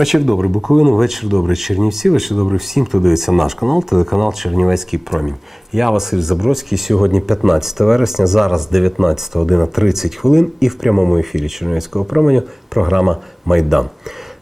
Вечір добрий Буковину, вечір добрий Чернівці, вечір добрий всім, хто дивиться наш канал, телеканал Чернівецький промінь. Я Василь Забродський. Сьогодні 15 вересня, зараз 19 година 30 хвилин і в прямому ефірі Чернівецького променю програма Майдан.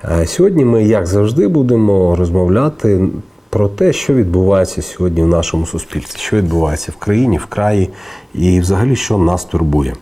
Е, Сьогодні ми, як завжди, будемо розмовляти про те, що відбувається сьогодні в нашому суспільстві, що відбувається в країні, в краї і взагалі, що нас турбує.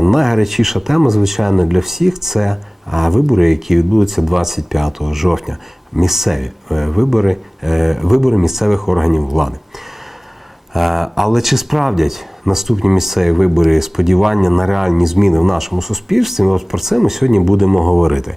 Найгарячіша тема, звичайно, для всіх це вибори, які відбудуться 25 жовтня, місцеві е, вибори, е, вибори місцевих органів влади. Але чи справдять наступні місцеві вибори сподівання на реальні зміни в нашому суспільстві? От про це ми сьогодні будемо говорити.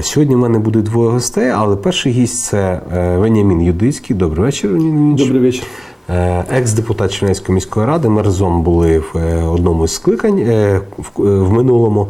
Сьогодні в мене буде двоє гостей, але перший гість це е, Веніамін Юдицький. Добрий вечір, Веніамін. Добрий вечір. Е, Екс-депутат Чернівецької міської ради. Ми разом були в е, одному з скликань е, в, минулому.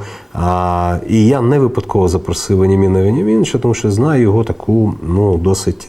І я не випадково запросив Веніміна Веніміновича, тому що знаю його таку ну, досить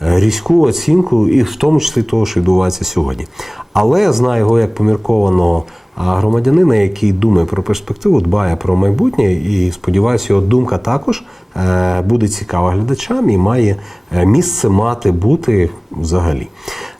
різку оцінку, і в тому числі того, що відбувається сьогодні. Але я знаю його як поміркованого а, громадянина, який думає про перспективу, дбає про майбутнє, і сподіваюся, його думка також е, буде цікава глядачам і має е, місце мати бути взагалі.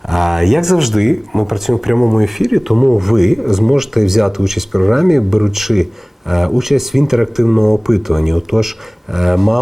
Е, Як завжди, ми працюємо в прямому ефірі, тому ви зможете взяти участь в програмі, беручи участь в інтерактивному опитуванні. Отож,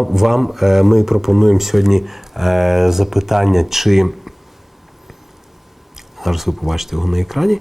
вам ми пропонуємо сьогодні запитання, чи Зараз ви побачите його на екрані.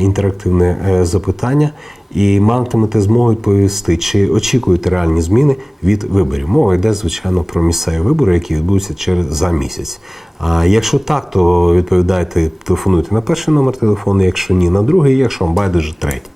Інтерактивне е, запитання, і матимете змогу відповісти, чи очікуєте реальні зміни від виборів. Мова йде, звичайно, про місцеві вибори, які відбудуться через за місяць. А якщо так, то відповідайте, телефонуйте на перший номер телефону, якщо ні, на другий, якщо вам байдуже третій.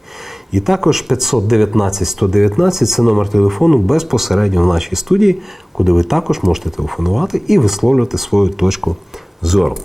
І також 519 119 це номер телефону безпосередньо в нашій студії, куди ви також можете телефонувати і висловлювати свою точку зору.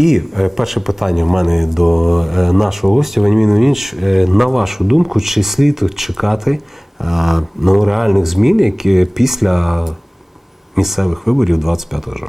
І е, перше питання в мене до е, нашого гостя Ванімін Вінч. На вашу думку, чи слід чекати е, ну, реальних змін, які після місцевих виборів 25 жовтня?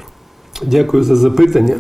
Дякую за запитання.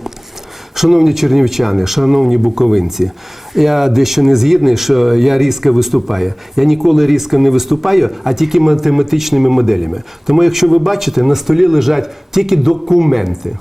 Шановні чернівчани, шановні буковинці, я дещо не згідний, що я різко виступаю. Я ніколи різко не виступаю, а тільки математичними моделями. Тому, якщо ви бачите, на столі лежать тільки документи,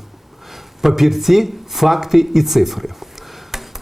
папірці, факти і цифри.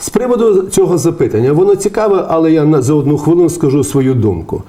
З приводу цього запитання, воно цікаве, але я за одну хвилину скажу свою думку.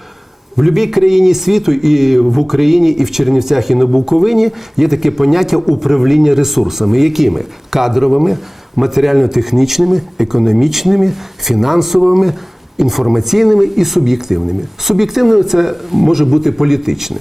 В будь-якій країні світу, і в Україні, і в Чернівцях, і на Буковині є таке поняття управління ресурсами, якими кадровими, матеріально-технічними, економічними, фінансовими, інформаційними і суб'єктивними. Суб'єктивними це може бути політичним.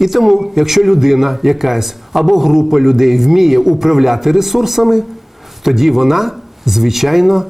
І тому, якщо людина якась або група людей вміє управляти ресурсами, тоді вона, звичайно,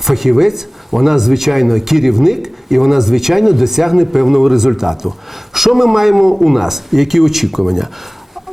фахівець, вона, звичайно, керівник, і вона, звичайно, досягне певного результату. Що ми маємо у нас? Які очікування?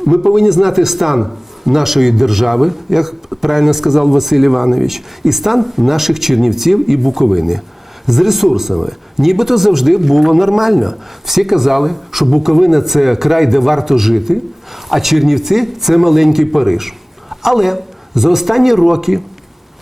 Ми повинні знати стан нашої держави, як правильно сказав Василь Іванович, і стан наших Чернівців і Буковини. З ресурсами. Нібито завжди було нормально. Всі казали, що Буковина це край, де варто жити, а Чернівці це маленький Париж. Але за останні роки,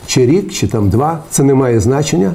чи рік, чи там два, це не має значення,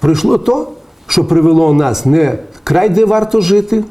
прийшло то, що привело нас не край, де варто жити,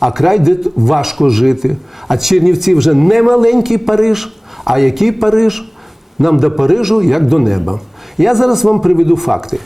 а край, де важко жити. А Чернівці вже не маленький Париж, а який Париж? Нам до Парижу, як до неба. Я зараз вам приведу факти.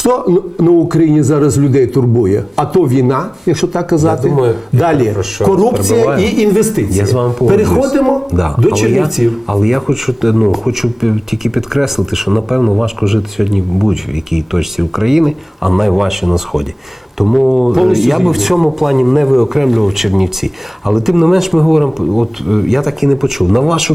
Що на Україні зараз людей турбує? А то війна, якщо так казати. Я думаю, Далі що корупція і інвестиції. Я з вами. Переходимо Да. до Чернівців. Я, але я хочу, ну, хочу тільки підкреслити, що напевно важко жити сьогодні будь-якій точці України, а найважче на сході. Тому е, Повністю я би в цьому плані не виокремлював Чернівці. Але тим не менш ми говоримо, от е, я так і не почув. На вашу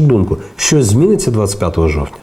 думку, щось зміниться 25 жовтня?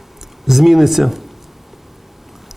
Зміниться.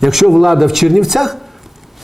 Якщо влада в Чернівцях,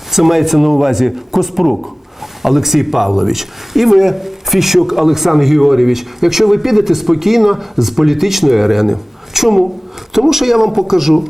це мається на увазі Коспрук Олексій Павлович, і ви, Фіщук Олександр Георгійович, якщо ви підете спокійно з політичної арени. Чому? Тому що я вам покажу,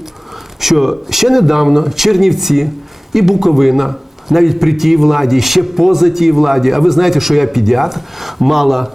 що ще недавно Чернівці і Буковина, навіть при тій владі, ще поза тій владі, а ви знаєте, що я педіатр, мала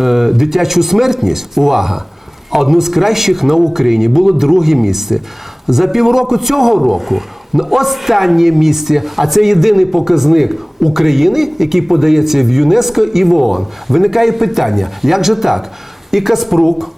е, дитячу смертність, увага, одну з кращих на Україні, було друге місце. За півроку цього року на останнє місце, а це єдиний показник України, який подається в ЮНЕСКО і в ООН. Виникає питання, як же так? І Каспрук,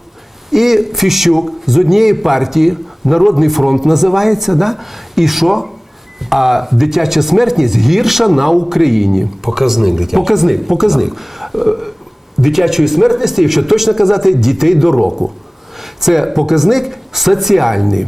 і Фіщук з однієї партії, Народний фронт називається, да? і що? А дитяча смертність гірша на Україні. Показник дитячий. Показник, показник. Е, Дитячої смертності, якщо точно казати, дітей до року. Це показник соціальний.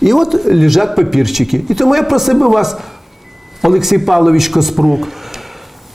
І от лежать папірчики. І тому я просив вас, Олексій Павлович Коспрук,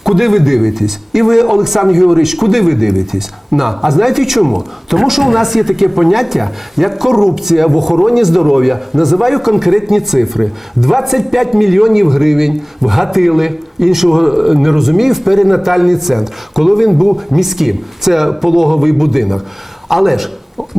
куди ви дивитесь? І ви, Олександр Георгійович, куди ви дивитесь? На. А знаєте чому? Тому що у нас є таке поняття, як корупція в охороні здоров'я. Називаю конкретні цифри. 25 мільйонів гривень вгатили, іншого е, не розумію, в перинатальний центр, коли він був міським. Це пологовий будинок. Але ж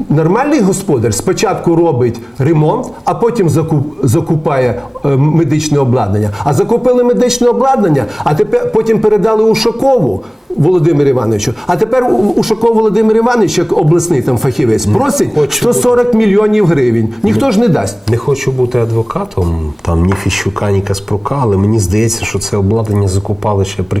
Нормальний господар спочатку робить ремонт, а потім закуп, закупає е, медичне обладнання. А закупили медичне обладнання, а тепер потім передали Ушакову Володимиру Івановичу. А тепер Ушаков Володимир Іванович, як обласний там фахівець, просить хочу 140 мільйонів гривень. Ніхто ж не дасть. Не хочу бути адвокатом, там ні Фіщука, ні Каспрука, але мені здається, що це обладнання закупали ще при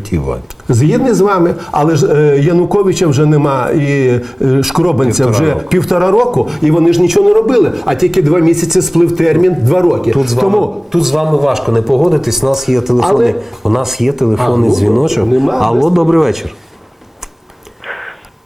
тій владі. Згідний з вами, але ж е, Януковича вже нема і е, Шкробанця Півтора вже. Півтора року, і вони ж нічого не робили, а тільки два місяці сплив термін, два роки. Тут з вами, Тому тут з вами важко не погодитись. У нас є телефони. Але- У нас є телефонний дзвіночок. Алло, добрий вечір.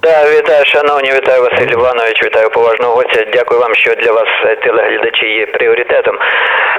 Да, вітаю, шановні, вітаю Василь Іванович, вітаю поважного гостя. Дякую вам, що для вас е, телеглядачі є пріоритетом.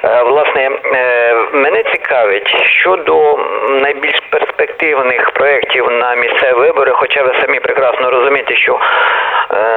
Е, Власне, е, мене цікавить щодо найбільш перспективних проєктів на місцеві вибори, хоча ви самі прекрасно розумієте, що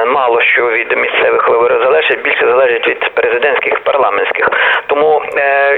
мало що від місцевих виборів залежить, більше залежить від президентських парламентських. Тому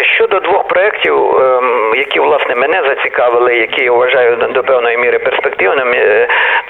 щодо двох проєктів, ем, які власне мене зацікавили, які я вважаю до- певної міри перспективними,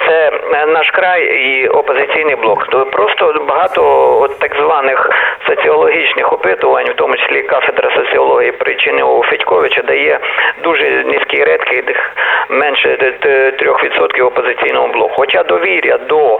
це е, наш край і опозиційний блок. То просто багато от так званих соціологічних опитувань, в тому числі кафедра соціології при Чинилову Федьковича, дає дуже низький рейтинг, менше т- т- 3% опозиційному блоку. Хоча довір'я до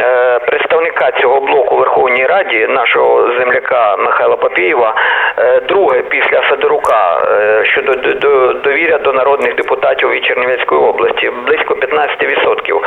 е, представника цього блоку у Верховній Раді, нашого земляка Михайла Папієва, е, друге після Федорука е, щодо д- д- довір'я до народних депутатів і Чернівецької області близько 15%.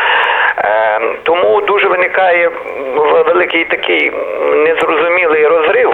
Е, Тому дуже виникає в- великий такий незрозумілий розрив.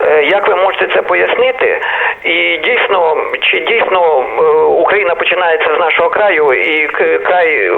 Е, Як ви можете це пояснити? І дійсно, чи дійсно е, Україна починається з нашого краю, і край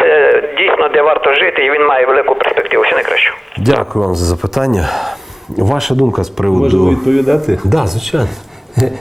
це дійсно де варто жити, і він має велику перспективу. Все найкраще. Дякую вам за запитання. Ваша думка з приводу. Можу відповідати. Да, звичайно.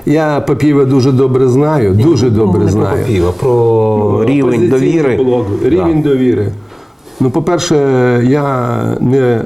Я Папієва дуже добре знаю, дуже добре ну, не знаю. про Попіва, про рівень довіри. блок, Рівень довіри. Ну, по-перше, я не.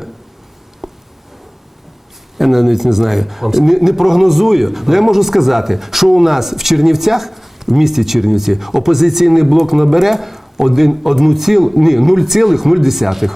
Я навіть не знаю, не, не прогнозую. Але я можу сказати, що у нас в Чернівцях, в місті Чернівці, опозиційний блок набере один, одну ціл, ні, 0,0.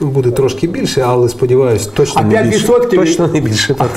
Буде трошки більше, але сподіваюся, точно А не більше. 5% Точно не більше. Так.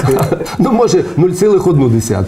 Ну, може, 0,1.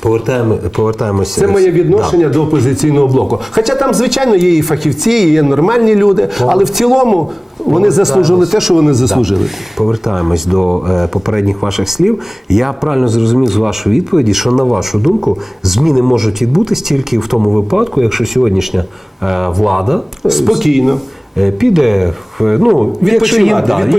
Повертаємо, повертаємося. Це моє відношення до опозиційного блоку. Хоча там, звичайно, є і фахівці, і є нормальні люди, але в цілому вони заслужили те, що вони заслужили. Повертаємось до е, попередніх ваших слів. Я правильно зрозумів з вашої відповіді, що на вашу думку зміни можуть відбутись тільки в тому випадку, якщо сьогоднішня е, влада Спокійно. Е, піде в ну, якщо їм, да,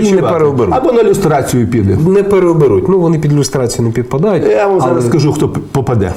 її не переоберуть. Або на люстрацію піде. Не переоберуть. Ну вони під люстрацію не підпадають. Я вам зараз скажу, хто попаде.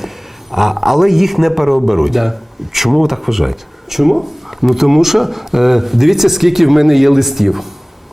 а, але їх не переоберуть. Да. Чому ви так вважаєте? Чому? Ну тому що е, дивіться, скільки в мене є листів.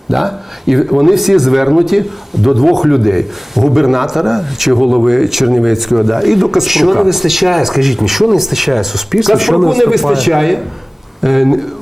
Да? І вони всі звернуті до двох людей: губернатора чи голови Чернівецької ОДА і до Каспрука. Що не вистачає? Скажіть мені, що не вистачає суспільству? що Каспруку не вистачає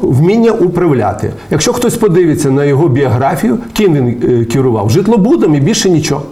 вміння управляти. Якщо хтось подивиться на його біографію, ким він е, керував? Житлобудом і більше нічого.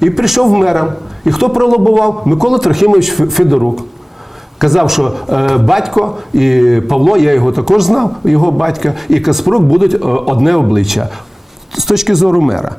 І прийшов мером. І хто пролобував? Микола Трохимович Федорук. Казав, що е, батько і Павло, я його також знав, його батька, і Каспрук будуть е, одне обличчя. З точки зору мера.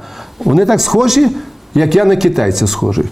Вони так схожі, як я на китайця схожий.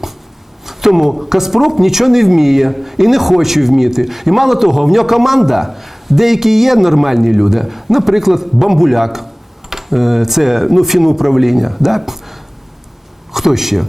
Тому Каспрук нічого не вміє і не хоче вміти. І мало того, в нього команда, деякі є нормальні люди, наприклад, Бамбуляк, е, це ну, фінуправління. Да? Хто ще?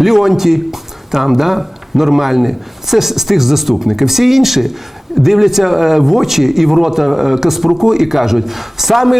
Леонтій, там, да? нормальний. Це з тих заступників. Всі інші дивляться е, в очі і в рота е, Каспруку і кажуть: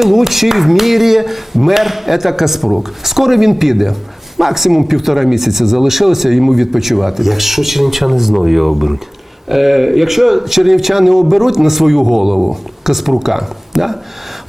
лучший в мірі мер це Каспрук. Скоро він піде. Максимум півтора місяця залишилося йому відпочивати. Якщо чернівчани знову його оберуть. Е, якщо чернівчани оберуть на свою голову Каспрука, да?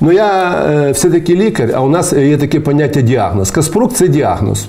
ну я е, все-таки лікар, а у нас є таке поняття діагноз. Каспрук це діагноз.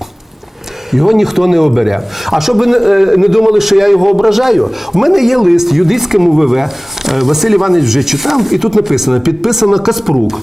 Його ніхто не обере. А щоб ви не, е, думали, що я його ображаю, у мене є лист юдицькому ВВ. Василь Іванович вже читав, і тут написано: підписано Каспрук.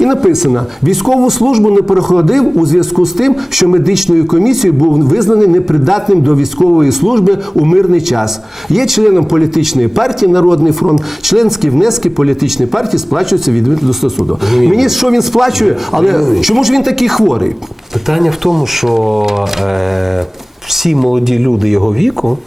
І написано: військову службу не проходив у зв'язку з тим, що медичною комісією був визнаний непридатним до військової служби у мирний час. Є членом політичної партії Народний фронт, членські внески політичної партії сплачуються відповідно до статуту. Мені що він сплачує, але чому ж він такий хворий? Питання в тому, що е, всі молоді люди його віку,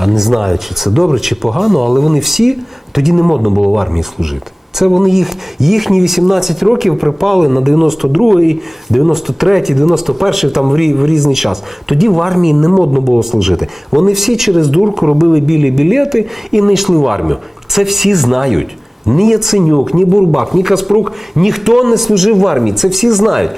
а не знаю, чи це добре, чи погано, але вони всі тоді не модно було в армії служити. Це вони їх, їхні 18 років припали на 92-й, 93-й, 91-й, там в, рі- в різний час. Тоді в армії не модно було служити. Вони всі через дурку робили білі білети і не йшли в армію. Це всі знають. Ні Яценюк, ні Бурбак, ні Каспрук, ніхто не служив в армії. Це всі знають.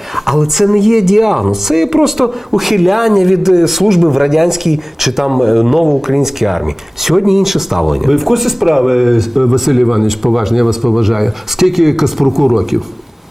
Але це не є діагноз, це є просто ухиляння від е, служби в радянській чи там е, новоукраїнській армії. Сьогодні інше ставлення. Ви в курсі справи, е, Василь Іванович, поважно, я вас поважаю. Скільки Каспруку років?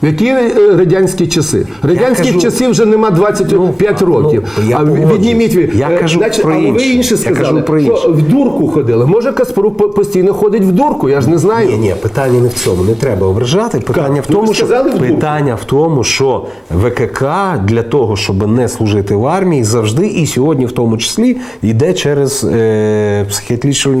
В які е, радянські часи? Радянських кажу- часів вже нема 25 Ну, років. ну, я а відніміть ви. Я Е, кажу про а ви інше. інше Я кажу про що в дурку ходили. Може, Каспрук постійно ходить в дурку, я ж не знаю. Ні, ні, питання не в цьому. Не треба ображати. Питання в Ну, тому, що в питання в тому, що ВКК для того, щоб не служити в армії, завжди і сьогодні, в тому числі, йде через е, психіатричну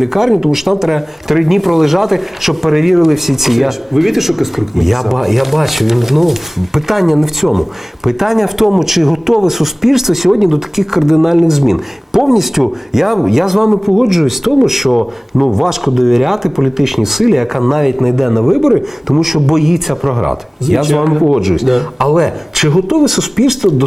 лікарню, тому що там треба три дні пролежати, щоб перевірили всі ці. Я, Ви бачите, що Каспрук я, я бачу, ну питання не в цьому. Питання в тому, чи готове суспільство сьогодні до таких кардинальних змін. Повністю я, я з вами погоджуюсь в тому, що ну важко довіряти політичній силі, яка навіть не йде на вибори, тому що боїться програти. Я з вами погоджуюсь. Да. Але чи готове суспільство до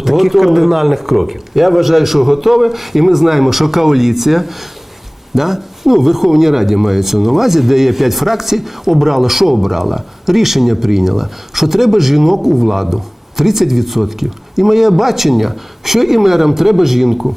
таких Готове. кардинальних кроків? Я вважаю, що готове, і ми знаємо, що коаліція, да? Ну, в Верховній Раді мається на увазі, де є п'ять фракцій, обрала, що обрала? Рішення прийняла, що треба жінок у владу 30%. І моє бачення, що і мерам треба жінку.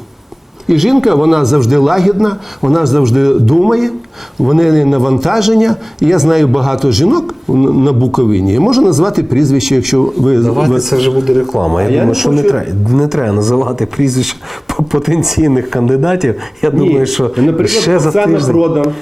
І жінка, вона завжди лагідна, вона завжди думає, вони навантаження. Я знаю багато жінок на Буковині. Я можу назвати прізвище, якщо ви Давайте ви- це вже буде реклама. Я, я думаю, не що не треба не треба називати прізвища потенційних кандидатів. Я думаю, що наприклад, ще за тиждень. Продан.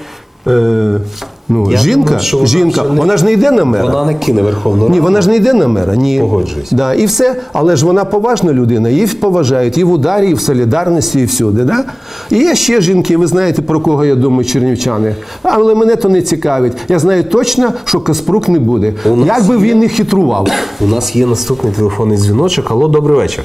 Ну, Я жінка, думаю, що вона жінка, вже не- вона ж не йде на мера. Вона не кине Верховну Раду. Ні, вона ж не йде на мера. Ні. Погоджуюсь. Да, і все. Але ж вона поважна людина, її поважають і в ударі, і в солідарності, і всюди. Да? І є ще жінки, ви знаєте, про кого я думаю, чернівчани. Але мене то не цікавить. Я знаю точно, що Каспрук не буде. У нас Як би він не хитрував. У нас є наступний телефонний дзвіночок. Алло, добрий вечір.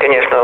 Конечно,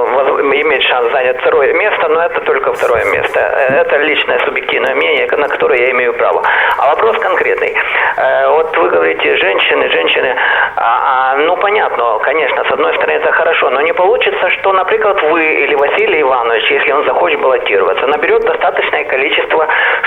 имеет шанс занять второе место, но это только второе место. Э, Это личное субъективное мнение, на которое я имею право. А вопрос конкретный. Э, Вот вы говорите, женщины, женщины, а, а, ну понятно, конечно, с одной стороны это хорошо, но не получится, что, например, вы или Василий Иванович, если он захочет баллотироваться, наберет достаточное количество,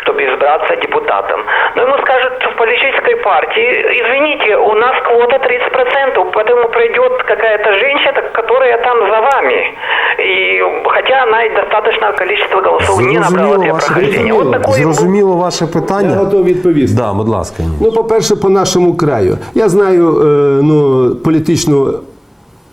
чтобы избраться депутатом. Но ему скажут в политической партии, извините, у нас квота 30%, поэтому пройдет какая-то женщина, которая там за вами. И хотя она и достаточное количество голосов не набрала для ваше прохождения. Вот такой Зрозуміло ваше питання. Я готовий відповісти. Да, будь ласка. Ну, по-перше, по нашому краю. Я знаю е, ну, політичну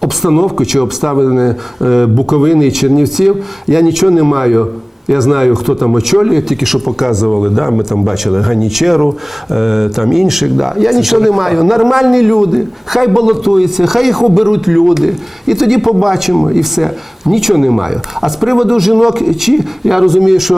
обстановку чи обставини е, Буковини і Чернівців. Я нічого не маю. Я знаю, хто там очолює, тільки що показували. Да? Ми там бачили Ганічеру, е, там інших. Да. Я нічого не маю. Нормальні люди, хай балотуються, хай їх оберуть люди. І тоді побачимо, і все. Нічого не маю. А з приводу жінок, чи я розумію, що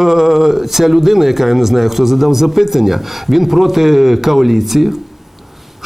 е, ця людина, яка я не знаю, хто задав запитання, він проти коаліції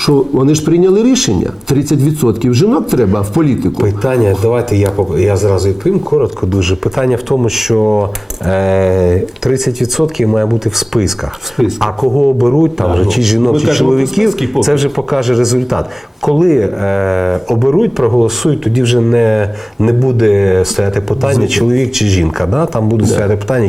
що вони ж прийняли рішення. 30% жінок треба в політику. Питання, давайте я я зразу відповім коротко. Дуже питання в тому, що е, 30% має бути в списках. В списках. А кого оберуть там вже ну, чи жінок, ми чи кажемо чоловіків, це вже покаже результат. Коли е, оберуть, проголосують, тоді вже не, не буде стояти питання, чоловік чи жінка. Да? Там буде стояти питання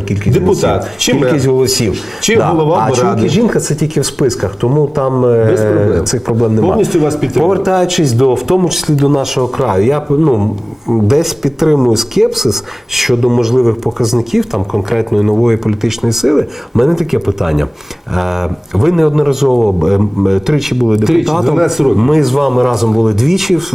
кількість Депутат, голосів. чи кількість мер, голосів. чи голова а чоловік і жінка це тільки в списках, тому там е, проблем. цих проблем немає. Повністю вас підтримую. Повертаючись до, в тому числі до нашого краю, я ну, десь підтримую скепсис щодо можливих показників там конкретної нової політичної сили. У мене таке питання. Е, Ви неодноразово е, тричі були Тричі, депутатом. 12 років. Ми з вами разом були двічі в,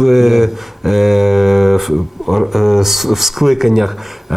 е, е, в, е, в скликаннях. Е,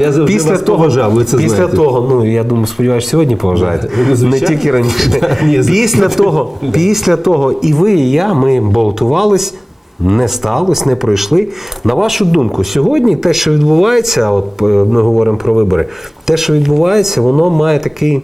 Я завжди вас поважав, ви це після знаєте. того, ну я думаю, сподіваюся, сьогодні поважаєте. Не тільки раніше. Після того, після того, і ви, і я, ми балотувались. Не сталося, не пройшли. На вашу думку, сьогодні те, що відбувається, от ми говоримо про вибори, те, що відбувається, воно має такий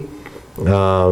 а,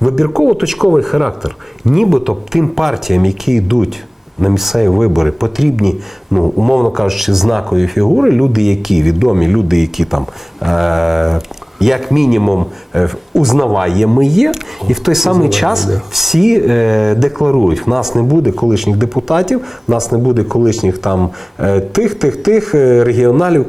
вибірково-точковий характер. Нібито тим партіям, які йдуть на місцеві вибори, потрібні, ну, умовно кажучи, знакові фігури, люди, які відомі, люди, які там. Е- як мінімум е, узнаваємо є, і в той самий час всі е, декларують: в нас не буде колишніх депутатів, в нас не буде колишніх там е, тих, тих, тих регіоналів,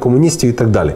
комуністів і так далі.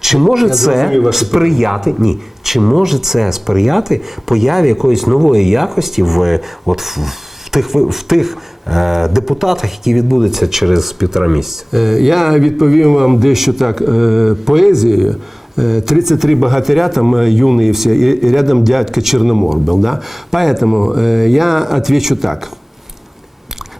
Е, чи може Я це зрозумів ваше сприяти? Ні, чи може це сприяти появі якоїсь нової якості в, е, от, в, в тих, ви- в тих е, депутатах, які відбудуться через півтора місяця? Е, Я відповім вам дещо так е, поезією. Е, 33 богатыря, там э, юные все, и и рядом дядька Черномор был. Да? Поэтому э, я отвечу так.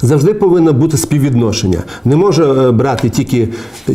Завжди повинно бути співвідношення. Не може е, брати тільки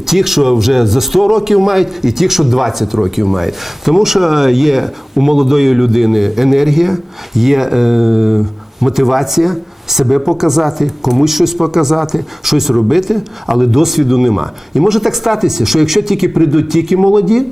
тих, що вже за 100 років мають, і тих, що 20 років мають. Тому що є у молодої людини енергія, є е, мотивація себе показати, комусь щось показати, щось робити, але досвіду нема. І може так статися, що якщо тільки прийдуть тільки молоді,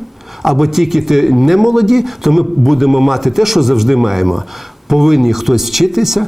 або тільки не молоді, то ми будемо мати те, що завжди маємо. Повинні хтось вчитися,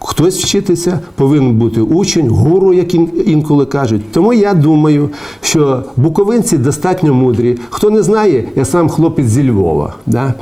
хтось вчитися, повинен бути учень, гуру, як інколи кажуть. Тому я думаю, що буковинці достатньо мудрі. Хто не знає, я сам хлопець зі Львова, да?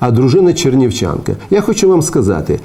а дружина чернівчанка. Я хочу вам сказати,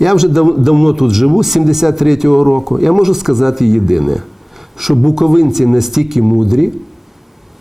я вже дав- давно тут живу, з 73-го року. Я можу сказати єдине, що буковинці настільки мудрі,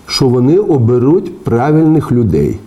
що вони оберуть правильних людей.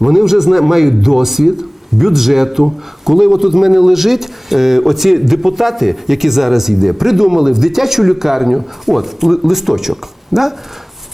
Вони вже мають досвід бюджету. Коли отут в мене лежить, е, оці депутати, які зараз йде, придумали в дитячу лікарню, от листочок, да?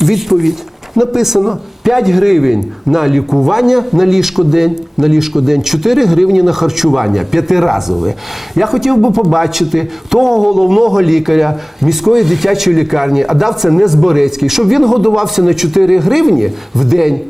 відповідь. Написано 5 гривень на лікування на ліжкодень, на ліжкодень, 4 гривні на харчування, п'ятиразове. Я хотів би побачити того головного лікаря міської дитячої лікарні, а дав це не Зборецький, щоб він годувався на 4 гривні в день,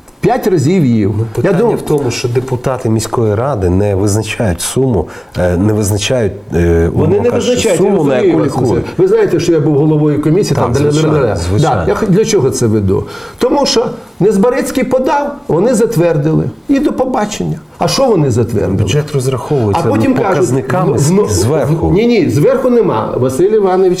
5 разів їв. Ну, Питання думаю, в тому, що депутати міської ради не визначають суму, е, не визначають е, Вони не кажучи, визначають суму, на яку лікують. Ви знаєте, що я був головою комісії. Так, там, звичайно, да, звичайно. я для чого це веду? Тому що Незбарицький подав, вони затвердили. І до побачення. А що вони затвердили? Бюджет розраховується А потім показниками кажуть, в- зверху. Ні, ні, зверху нема. Василь Іванович,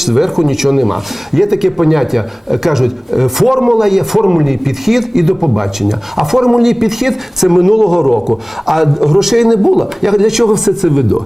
зверху нічого нема. Є таке поняття, е, кажуть, е, формула є, формульний підхід і до побачення. А формульний підхід це минулого року. А грошей не було. Я для чого все це веду?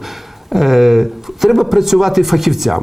Е, треба працювати фахівцям.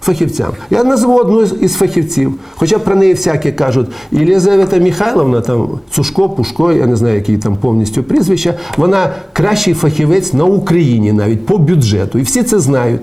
Фахівцям. Я назву одну із- фахівців, хоча про неї всякі кажуть. Єлізавета Михайловна, там Цушко, Пушко, я не знаю, які там повністю прізвища, вона кращий фахівець на Україні навіть по бюджету. І всі це знають.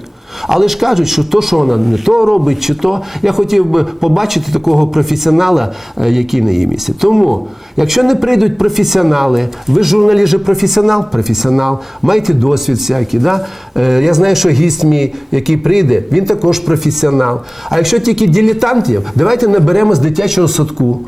Але ж кажуть, що то, що вона не то робить, чи то. Я хотів би побачити такого професіонала, е, який на її місці. Тому, якщо не прийдуть професіонали, ви журналіст же професіонал, професіонал, маєте досвід всякий. Да? Е, Я знаю, що гість мій, який прийде, він також професіонал. А якщо тільки дилетантів, давайте наберемо з дитячого садку.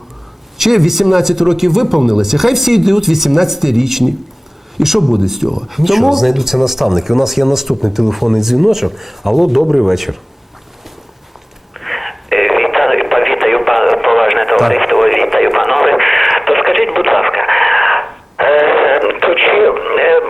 Чи 18 років виповнилося, хай всі йдуть 18-річні. І що буде з цього? Нічого, знайдуться наставники. У нас є наступний телефонний дзвіночок. Алло, добрий вечір. Е, Вітаю, вітаю, па- поважне товариство, вітаю, панове. То скажіть, будь ласка, е, то чи е,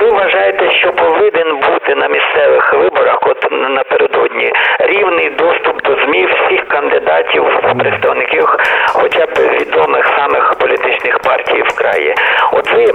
ви вважаєте, що повинен бути на місцевих виборах, от напередодні, рівний доступ до ЗМІ всіх кандидатів, представників хоча б відомих самих політичних партій в краї. От ви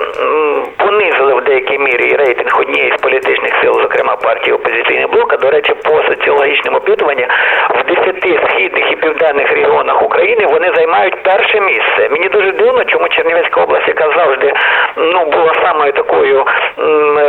понизили в деякій мірі рейтинг однієї з політичних сил, зокрема партії опозиційний блок. До речі, по соціологічним опитуванням в 10 східних і південних регіонах України вони займають перше місце. Мені дуже дивно, чому Чернівецька область, яка завжди ну була самою такою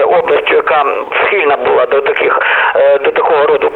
областю, яка схильна була до таких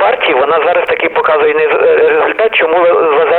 партій, вона зараз таки показує не е, результат. Чому ви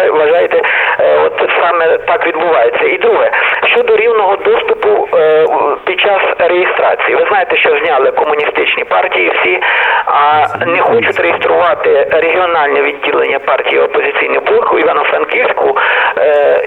вважаєте, е, от саме так відбувається? І друге, щодо рівного доступу е, під час реєстрації, ви знаєте, що зняли комуністичні партії всі, а не хочуть реєструвати регіональне відділення партії опозиційний блок Івано-Франківську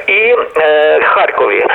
і е, Харкові.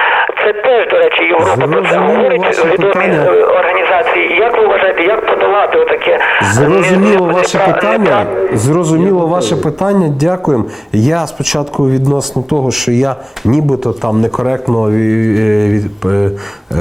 Це теж, до речі, Європа про це говорить відомі е, організації. Як ви вважаєте, як подолати отаке Зрозуміло ваше питання. Зрозуміло ваше питання. Дякуємо. Я спочатку відносно того, що я нібито там некоректно е, е,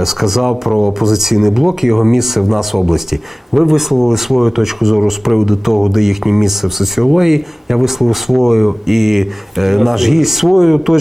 е, сказав про опозиційний блок і його місце в нас в області. Ви висловили свою точку зору з приводу того, де їхнє місце в соціології. Я висловив свою і е, наш гість свою точку.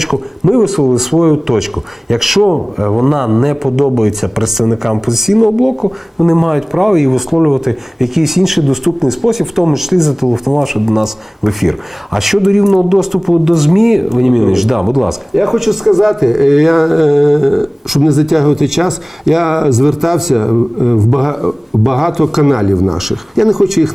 Ми висловили свою точку. Якщо е, вона не подобається представникам опозиційного блоку, вони мають право її висловлювати в якийсь інший доступний спосіб, в тому числі зателефонувавши до нас в ефір. А щодо рівного доступу до ЗМІ, Венімінович, да, будь ласка. Я хочу сказати, е, я, е, щоб не затягувати час, я звертався в бага- багато каналів наших. Я не хочу їх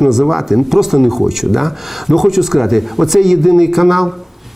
називати, просто не хочу. Да? Ну хочу сказати, оцей єдиний канал.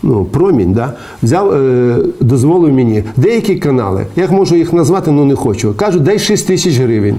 Ну, промінь, да, взяв, е, дозволив мені деякі канали, я можу їх назвати, але не хочу. Кажуть, дай 6 тисяч гривень.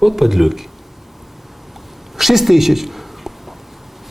От падлюки. 6 тисяч.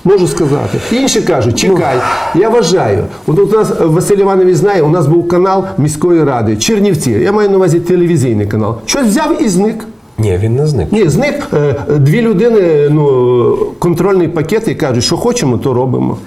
Можу сказати. Інші кажуть, чекай, я вважаю. От у нас е, Василь Іванович знає, у нас був канал міської ради Чернівці. Я маю на увазі телевізійний канал. Щось взяв і зник. Ні, він не зник. Ні, зник е, дві людини, ну, контрольний пакет і кажуть, що хочемо, то робимо.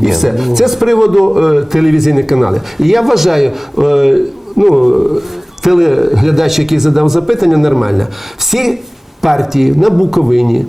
І Ні, все. ну- Це з приводу е, телевізійних каналів. І я вважаю, е, ну, телеглядач, який задав запитання, нормально. Всі партії на Буковині,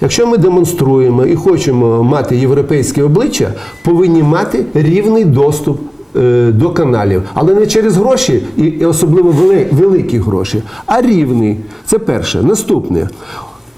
якщо ми демонструємо і хочемо мати європейське обличчя, повинні мати рівний доступ. е, До каналів, але не через гроші, і і особливо вели- великі гроші, а рівний. Це перше. Наступне.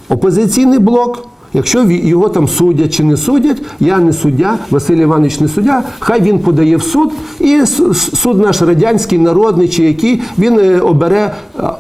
Опозиційний блок, якщо його там судять чи не судять, я не суддя, Василь Іванович не суддя, хай він подає в суд, і суд наш радянський, народний чи який, він е, обере,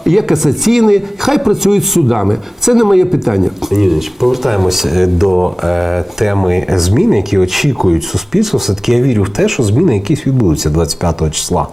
є касаційний, хай працюють з судами. Це не моє питання. Леонідович, повертаємося е, до е, теми змін, які очікують суспільство. Все-таки я вірю в те, що зміни якісь відбудуться 25 числа.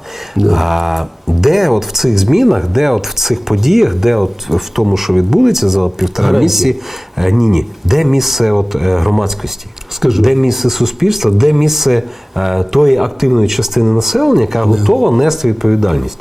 А, де от в цих змінах, де от в цих подіях, де от в тому, що відбудеться за півтора місяці, е, ні, ні, де місце от, е, громадськості? Скажу. Де місце суспільства, де місце е, тої активної частини населення, яка готова нести відповідальність?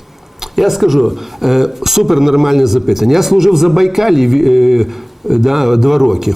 Я скажу е, супернормальне запитання. Я служив за Байкалі е, да, два роки.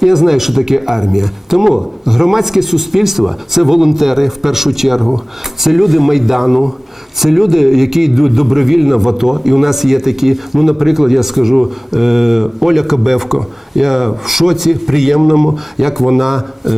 Я знаю, що таке армія. Тому громадське суспільство це волонтери в першу чергу, це люди Майдану, це люди, які йдуть добровільно в АТО. І у нас є такі. Ну, наприклад, я скажу е, Оля Кобевко. Я в шоці приємному, як вона, е,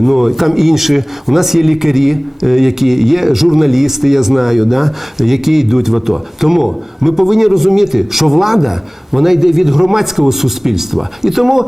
ну там інші. У нас є лікарі, е, які є журналісти, я знаю, да, які йдуть в АТО. Тому ми повинні розуміти, що влада вона йде від громадського суспільства. І тому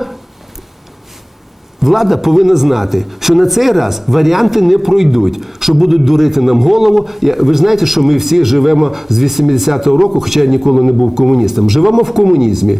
Влада повинна знати, що на цей раз варіанти не пройдуть, що будуть дурити нам голову. Ви ж знаєте, що ми всі живемо з 80-го року, хоча я ніколи не був комуністом. Живемо в комунізмі,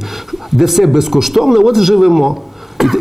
де все безкоштовно, от живемо.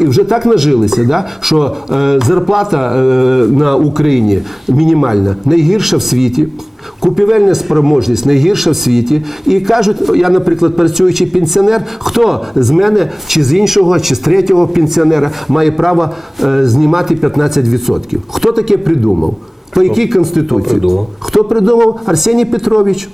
І, вже так нажилися, да? що е, зарплата е, на Україні мінімальна, найгірша в світі. Купівельна спроможність найгірша в світі. І кажуть, я, наприклад, працюючий пенсіонер, хто з мене чи з іншого, чи з третього пенсіонера має право е, знімати 15%? Хто таке придумав? По якій конституції? придумав? Хто придумав? Арсеній Петрович.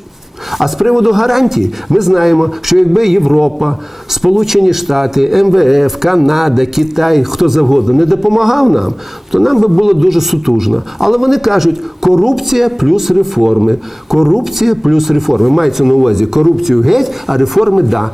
А з приводу гарантій, ми знаємо, що якби Європа, Сполучені Штати, МВФ, Канада, Китай, хто завгодно не допомагав нам, то нам би було дуже сутужно. Але вони кажуть, корупція плюс реформи. Корупція плюс реформи. Мається на увазі корупцію геть, а реформи да.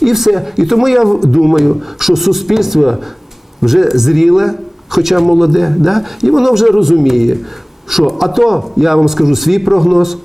І все. І тому я думаю, що суспільство вже зріле, хоча молоде, да? і воно вже розуміє, що АТО, я вам скажу свій прогноз,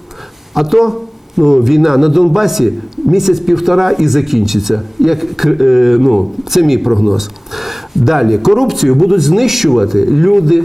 АТО, ну, війна на Донбасі місяць-півтора і закінчиться. Як, е, ну, це мій прогноз. Далі, корупцію будуть знищувати люди.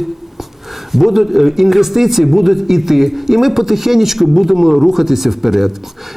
Будуть е, інвестиції будуть іти, і ми потихеньку будемо рухатися вперед.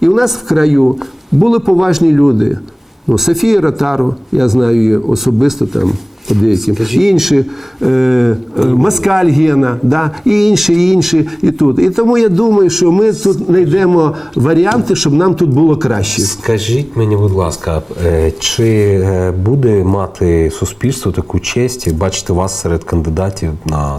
І у нас в краю були поважні люди. Ну, Софія Ротару, я знаю її особисто там деяким, інші, е, е, Маскаль Гена, да, і інші, і інші, і тут. І тому я думаю, що ми тут знайдемо варіанти, щоб нам тут було краще. Скажіть мені, будь ласка, е, чи е, буде мати суспільство таку честь бачити вас серед кандидатів на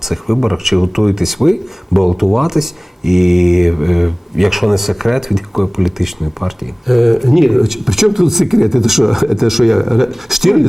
цих виборах? Чи готуєтесь ви балотуватись? І е, якщо не секрет, від якої політичної партії? Е, ні, при чому тут секрет? Це що, це що я ре-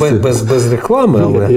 Без, без, без реклами, але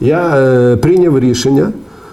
Я е, прийняв рішення,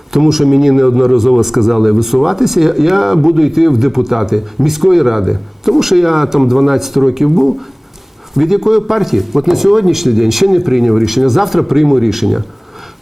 тому що мені неодноразово сказали висуватися. Я буду йти в депутати міської ради, тому що я там 12 років був. Від якої партії? От на сьогоднішній день ще не прийняв рішення. Завтра прийму рішення.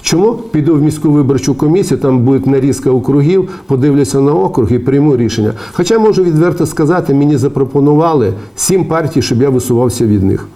Чому піду в міську виборчу комісію, там буде нарізка округів, подивлюся на округ і прийму рішення. Хоча можу відверто сказати, мені запропонували сім партій, щоб я висувався від них.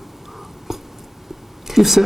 І все.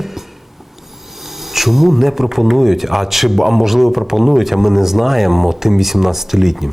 чому не пропонують? А чи а можливо пропонують, а ми не знаємо тим 18-літнім?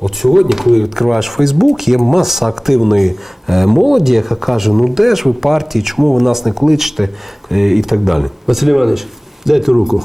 От сьогодні, коли відкриваєш Фейсбук, є маса активної е, молоді, яка каже: ну де ж ви партії, чому ви нас не кличете е, і так далі. Василь Іванович, дайте руку.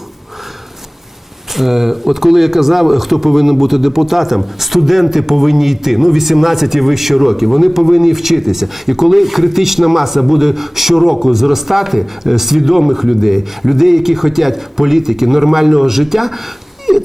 Е, от коли я казав, хто повинен бути депутатом, студенти повинні йти, ну 18 і вище років, вони повинні вчитися. І коли критична маса буде щороку зростати е, свідомих людей, людей, які хочуть політики, нормального життя.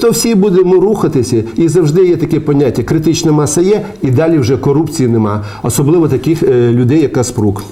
То всі будемо рухатися, і завжди є таке поняття: критична маса є, і далі вже корупції нема, особливо таких е, людей, як Каспрук.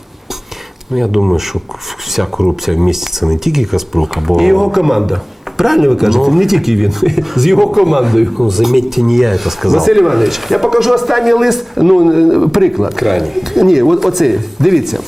Ну я думаю, що вся корупція в місті це не тільки Каспрук, або І його команда. Правильно ви кажете? Не тільки він, з його командою. ну, замітьте, не я це сказав. Василь Іванович, я покажу останній лист, ну, е, приклад. Крайній. Ні, от, оцей, дивіться.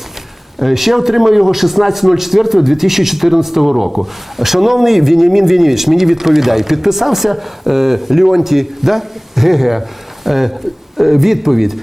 Е, Ще отримав його 16.04.2014 року. Шановний Веніамін Венєвич, мені відповідає, підписався е, Леонтій, да? ГГ. Е, е, відповідь.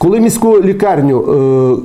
Коли міську лікарню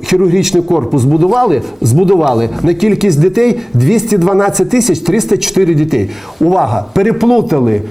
е, хірургічний корпус збудували, збудували на кількість дітей 212 тисяч 304 дітей. Увага! Переплутали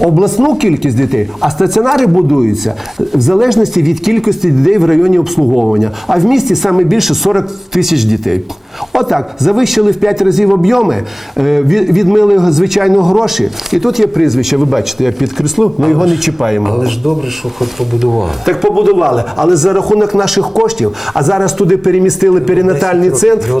обласну кількість дітей, а стаціонари будуються в залежності від кількості дітей в районі обслуговування. А в місті саме більше 40 тисяч дітей. Отак, завищили в 5 разів об'єми, е, відмили його, звичайно гроші. І тут є прізвище, ви бачите, я підкреслю, ми його не чіпаємо. Але ж добре, що хоч побудували. Так побудували, але за рахунок наших коштів, а зараз туди перемістили перинатальний центр. Його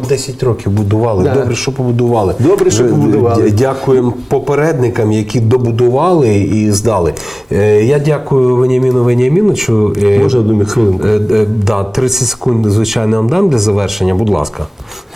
10 років будували. Да. Добре, що побудували. Добре, що побудували. Дякуємо попередникам, які добудували і здали. Е, Я дякую Веніаміну Веніаміновичу. Е, Може, одну хвилинку. Е, е, Да, 30 секунд, звичайно, вам дам для завершення. Будь ласка,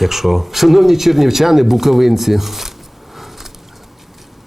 якщо Шановні чернівчани, буковинці,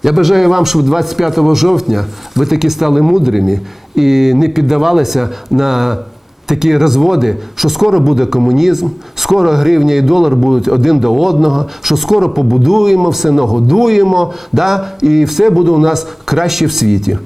я бажаю вам, щоб 25 жовтня ви таки стали мудрими і не піддавалися на такі розводи, що скоро буде комунізм, скоро гривня і долар будуть один до одного, що скоро побудуємо, все нагодуємо, да, і все буде у нас краще в світі.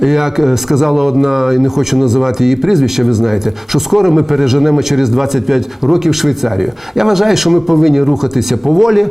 Як е, сказала одна, і не хочу називати її прізвище, ви знаєте, що скоро ми переженемо через 25 років Швейцарію. Я вважаю, що ми повинні рухатися поволі,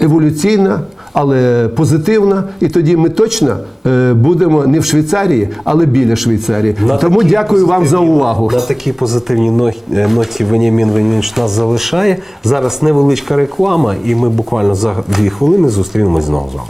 еволюційно, але позитивно, і тоді ми точно е, будемо не в Швейцарії, але біля Швейцарії. На Тому дякую вам за увагу. На такій позитивній е, ноті Веніамін Веніамінович нас залишає. Зараз невеличка реклама, і ми буквально за дві хвилини зустрінемось знову з вами.